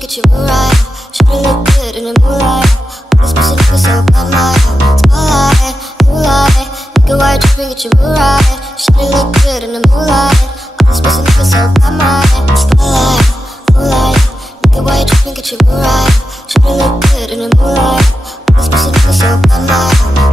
get you right. Should've look good in the moonlight. All this pussy nigga so bad, my spotlight, moonlight. Nigga, why you tripping? Get you right. Should've look good in the moonlight. All this pussy nigga so bad, my spotlight, moonlight. Nigga, why you tripping? Get you right. Should've look good in the moonlight. All this pussy so bad, my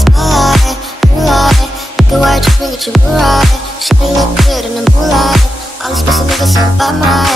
spotlight, moonlight. Nigga, why you tripping? Get you right. Should've look good in the moonlight. All this pussy niggas so by my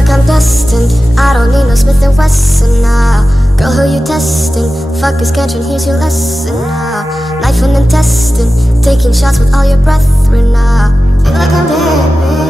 like I'm destined. I don't need no Smith Wesson now Girl, who you testing? Fuck this Cantron, here's your lesson now Knife and intestine Taking shots with all your brethren now Feel like I'm dead,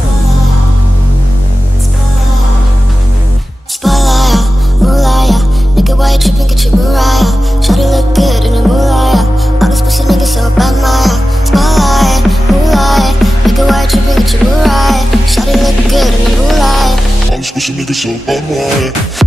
niggas up, I'm right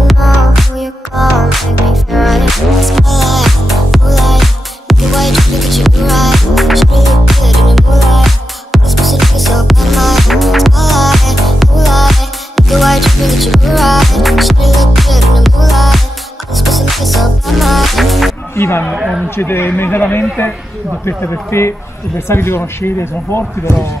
Ivan eh, vincete immediatamente, doppietta per te, gli avversari li conoscete, sono forti, però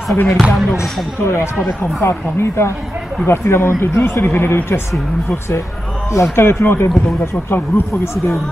state meritando questa vittoria, la squadra è compatta, unita, vi partite al momento giusto e difendete assieme, quindi forse la vittoria del primo tempo è dovuta soprattutto al gruppo che siete uniti.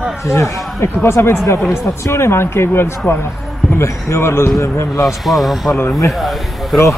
Ecco, cosa pensi della tua prestazione ma anche quella di squadra? Vabbè, io parlo della squadra, non parlo per me, però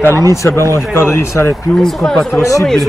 dall'inizio abbiamo cercato di stare più compatti possibile,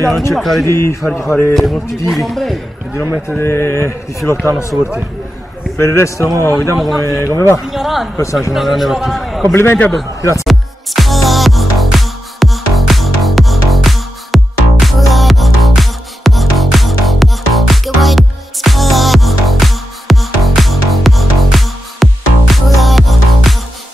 non cercare di fargli fare molti tiri di non mettere difficoltà al nostro portiere. Per il resto mo, vediamo come, come va, questa è una grande partita. Complimenti a dopo, grazie.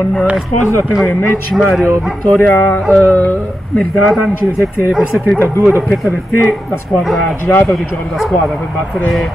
Con eh, Esposito a prima del match Mario, vittoria eh, meritata, vincete 7 per 7 a 2, doppietta per te, la squadra ha girato, hai giocato da squadra per battere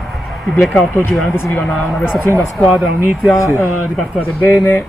il blackout oggi veramente si viva una, una prestazione da squadra unita, Sì. eh, ripartivate bene,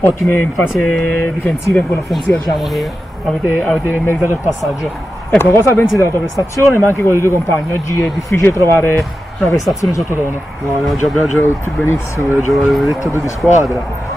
ottime in fase difensiva e in quella offensiva diciamo che avete, avete meritato il passaggio. Ecco, cosa pensi della tua prestazione ma anche con i tuoi compagni? Oggi è difficile trovare una prestazione sottotono. No, no, già abbiamo giocato tutti benissimo, abbiamo giocato detto di squadra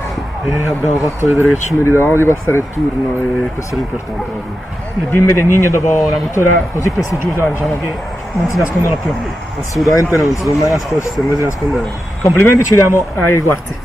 e abbiamo fatto vedere che ci meritavamo di passare il turno e questo è l'importante. alla fine. Le bimbe del Nigno dopo una vittoria così prestigiosa diciamo che non si nascondono più. Assolutamente non si sono mai nascosti e mai si nasconderanno. Complimenti ci vediamo ai quarti.